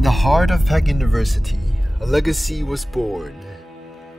In the heart of Peking University, a legacy was born.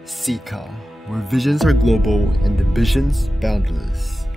SICA, where visions are global and ambitions boundless.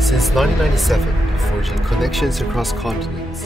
Since 1997, forging connections across continents,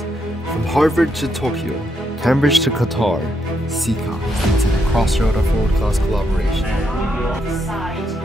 from Harvard to Tokyo, Cambridge to Qatar, SICA stands at the crossroad of world-class collaboration.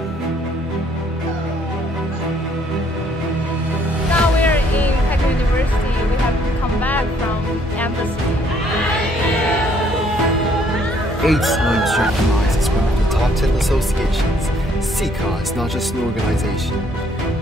AIDS times recognized as one of the top 10 associations, SICA is not just an organization,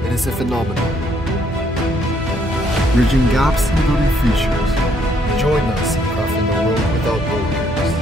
it is a phenomenon. Bridging gaps and building futures. Join us in crafting a world without borders.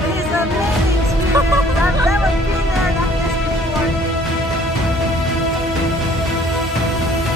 It is amazing! I've never been there like this before.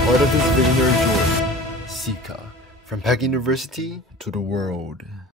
Part of this visionary journey, SICA, from Peking University to the world.